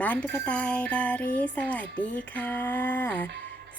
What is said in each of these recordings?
บ้านตุ๊กตาดาริสวัสดีค่ะ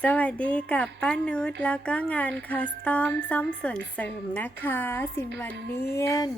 สวัสดีกับป้านุชแล้วก็งานคัสตอมซ่อมส่วนเสริมนะคะ สินวันเนียน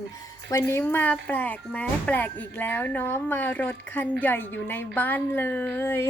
วันนี้มาแปลกไหมแปลกอีกแล้วเนาะมารถคันใหญ่อยู่ในบ้านเลย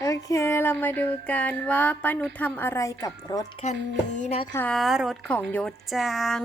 โอเคเรามาดูกันว่าป้านุชทำอะไรกับรถคันนี้นะคะ รถของยศจัง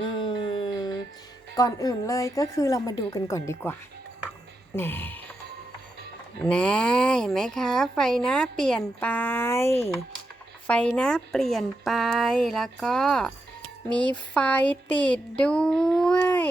อืมก่อนอื่นเลยก็คือเรามาดูกันก่อนดีกว่า แน่แน่เห็นไหมคะ ไฟหน้าเปลี่ยนไป ไฟหน้าเปลี่ยนไปแล้วก็มีไฟติดด้วย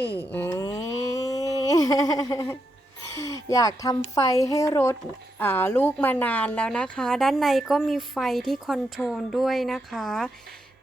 อยากทำไฟให้รถลูกมานานแล้วนะคะ ด้านในก็มีไฟที่คอนโทรลด้วยนะคะ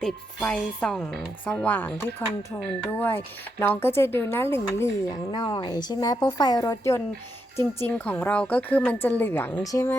ติดไฟส่องสว่างที่คอนโทรลด้วย น้องก็จะดูหน้าเหลืองๆหน่อยใช่ไหมเพราะไฟรถยนต์จริง ๆ ของเราก็คือมันจะเหลืองใช่ไหม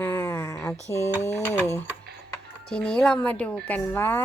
น่าโอเค ทีนี้เรามาดูกันว่า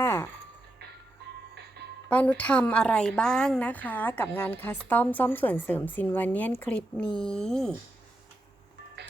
ป้านุชทำอะไรบ้างนะคะ กับงานคัสตอมซ่อมส่วนเสริมซินวานเนียนคลิปนี้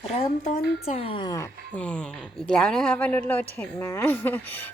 เริ่มต้นจากอ่าอีกแล้วนะคะป้านุชโรเทคนะ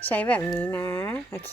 ใช้แบบนี้นะ โอเค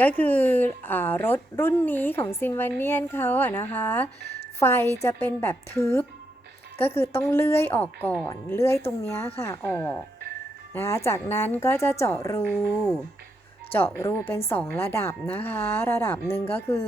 ก็คืออารถรุ่นนี้ของซินวานเนียนเขาอะนะคะ ไฟจะเป็นแบบทึบ ก็คือต้องเลื่อยออกก่อน เลื่อยตรงนี้ค่ะออกนะคะจากนั้นก็จะเจาะรูเจาะรูเป็น 2 ระดับนะคะ ระดับหนึ่งก็คือ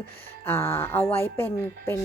อเอาไว้เป็นเป็น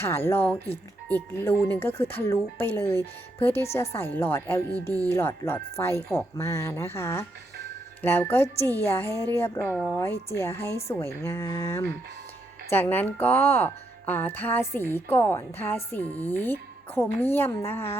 ฐานรองอีกอีกรูนึงก็คือทะลุไปเลย เพื่อที่จะใส่หลอด LED หลอดหลอดไฟออกมานะคะ แล้วก็เจียให้เรียบร้อย เจียให้สวยงาม จากนั้นก็าทาสีก่อนทาสี โครเมียมนะคะ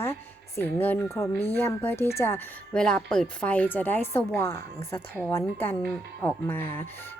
สีเงินโครเมียมเพื่อที่จะเวลาเปิดไฟจะได้สว่างสะท้อนกันออกมา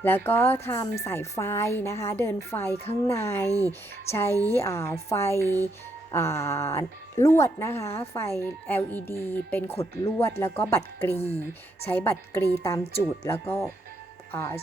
แล้วก็ทำสายไฟนะคะ เดินไฟข้างใน ใช้อ่าไฟอ่าลวดนะคะ ไฟ LED เป็นขดลวดแล้วก็บัตรกรี ใช้บัตรกรีตามจุดแล้วก็อ่า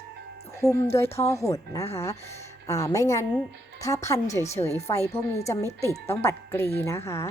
หุ้มด้วยท่อหดนะคะอ่าไม่งั้น ถ้าพันเฉยๆ ไฟพวกนี้จะไม่ติดต้องบัตรกรีนะคะ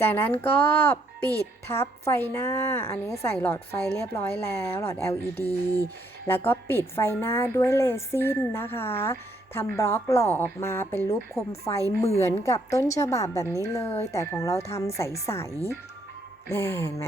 จากนั้นก็ปิดทับไฟหน้า อันนี้ใส่หลอดไฟเรียบร้อยแล้วหลอด LED แล้วก็ปิดไฟหน้าด้วยเลซินนะคะทำบล็อกหล่อออกมาเป็นรูปคมไฟเหมือนกับต้นฉบับแบบนี้เลย แต่ของเราทำใสๆแน่เห็นไหม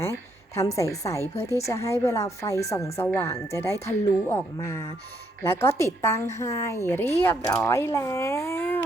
ทำใสๆเพื่อที่จะให้เวลาไฟส่องสว่างจะได้ทะลุออกมา แล้วก็ติดตั้งให้เรียบร้อยแล้ว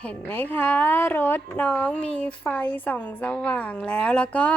เห็นไหมคะ รถน้องมีไฟส่องสว่างแล้วแล้วก็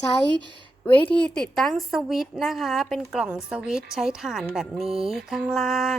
ใช้วิธีติดตั้งสวิตช์นะคะ เป็นกล่องสวิตช์ใช้ถ่านแบบนี้ข้างล่าง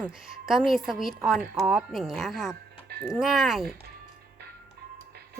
ก็มีสวิตช์ออนออฟอย่างเงี้ยค่ะ ง่าย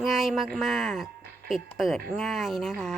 ง่ายมาก ๆ ปิดเปิดง่ายนะคะ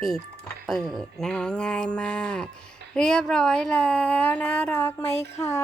ปิดเปิดนะคะง่ายมาก เรียบร้อยแล้วน่ารักไหมคะ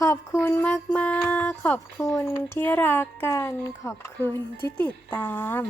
ขอบคุณมากๆ ขอบคุณที่รักกัน ขอบคุณที่ติดตาม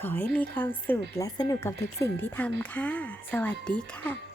ขอให้มีความสุขและสนุกกับทุกสิ่งที่ทำค่ะ สวัสดีค่ะ